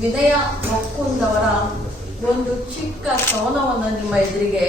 ವಿನಯ ಒಕ್ಕುಂದವರ ಒಂದು ಚಿಕ್ಕ ಕವನವನ್ನು ನಿಮ್ಮ ಎದುರಿಗೆ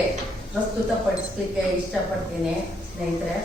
ಪ್ರಸ್ತುತಪಡಿಸಲಿಕ್ಕೆ ಇಷ್ಟಪಡ್ತೀನಿ ಸ್ನೇಹಿತರೆ.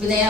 ವಿನಯ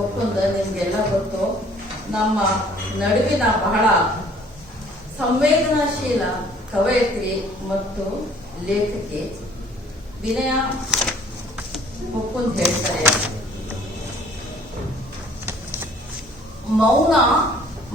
ಒಕ್ಕುಂದ ನಿಮ್ಗೆಲ್ಲ ಗೊತ್ತು. ನಮ್ಮ ನಡುವಿನ ಬಹಳ ಸಂವೇದನಾಶೀಲ ಕವಯತ್ರಿ ಮತ್ತು ಲೇಖಕಿ ವಿನಯ ಒಕ್ಕುಂದ್ ಹೇಳ್ತಾರೆ. ಮೌನ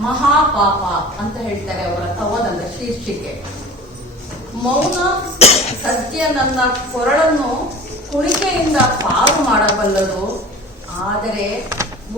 ಮಹಾಪಾಪ ಅಂತ ಹೇಳ್ತಾರೆ ಅವರ ತವದಂತ ಶೀರ್ಷಿಕೆ. ಮೌನ ಸತ್ಯ ನನ್ನ ಕೊರಳನ್ನು ಕುಣಿಕೆಯಿಂದ ಪಾರು ಮಾಡಬಲ್ಲದು. ಆದರೆ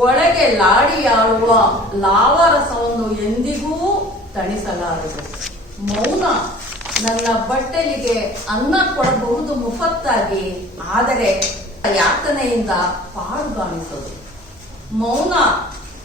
ಒಳಗೆ ಲಾಡಿಯಾಳುವ ಲಾವರಸವನ್ನು ಎಂದಿಗೂ ತಣಿಸಲಾರದು. ಮೌನ ನನ್ನ ಬಟ್ಟಲಿಗೆ ಅನ್ನ ಕೊಡಬಹುದು ಮುಫತ್ತಾಗಿ, ಆದರೆ ಯಾತನೆಯಿಂದ ಪಾರುಗಾಣಿಸದು ಮೌನ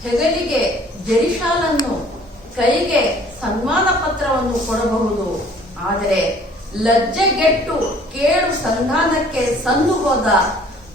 ಹೆಗಲಿಗೆ ಜರಿಶಾಲನ್ನು ಕೈಗೆ ಸನ್ಮಾನ ಪತ್ರವನ್ನು ಕೊಡಬಹುದು. ಆದರೆ ಲಜ್ಜೆಗೆಟ್ಟು ಕೇಳು ಸಂಧಾನಕ್ಕೆ ಸಂದು ಹೋದ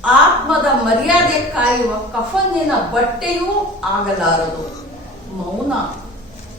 ಆತ್ಮದ ಮರ್ಯಾದೆ ಕಾಯುವ ಕಫನ್ನಿನ ಬಟ್ಟೆಯೂ ಆಗಲಾರದು. ಮೌನ.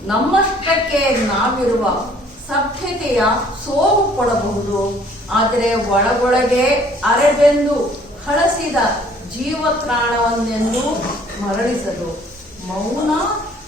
ನಮ್ಮಷ್ಟಕ್ಕೆ ನಾವಿರುವ ಸಭ್ಯತೆಯ ಸೋವು ಕೊಡಬಹುದು. ಆದರೆ ಒಳಗೊಳಗೆ ಅರೆಬೆಂದು ಹಳಸಿದ ಜೀವತ್ರಾಣವನ್ನೆಂದು ಮರಳಿಸದು. ಮೌನ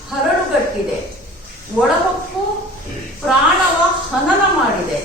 ಹರಳುಗಟ್ಟಿದೆ ಒಳಹೊಕ್ಕು ಪ್ರಾಣವ ಹನನ ಮಾಡಿದೆ.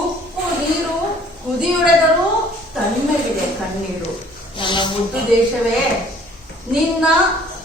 ಉಪ್ಪು, ನೀರು ಕುದಿಯುಡೆದರೂ ತಣ್ಣಗಿದೆ ಕಣ್ಣೀರು. ನನ್ನ ಮುದ್ದು ದೇಶವೇ, ನಿನ್ನ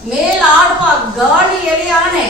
ಮೇಲಾಡುವ ಗಾಳಿ ಎಲೆಯಾಣೆ.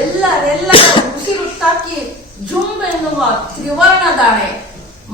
ಎಲ್ಲರೆಲ್ಲರ ಉಸಿರು ತಾಕಿ ತ್ರಿವರ್ಣ ದಾಣೆ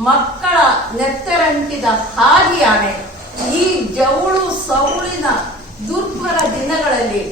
ಮಕ್ಕಳ ನೆತ್ತರಂಟಿದ ಹಾದಿಯಾಣೆ. ಈ ಜವಳು ಸೌಳಿನ ದುರ್ಭರ ದಿನಗಳಲ್ಲಿ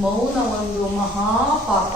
ಮೌನ ಒಂದು ಮಹಾಪಾಪ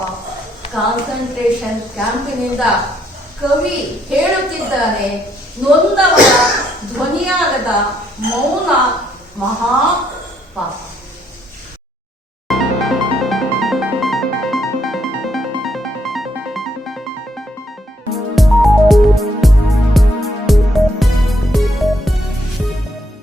ಕಾನ್ಸಂಟ್ರೇಷನ್ ಕ್ಯಾಂಪಿನಿಂದ ಕವಿ ಹೇಳುತ್ತಿದ್ದಾನೆ ನೊಂದವರ ಧ್ವನಿಯಾಗದ ಮೌನ ಮಹಾ ಪಾಪ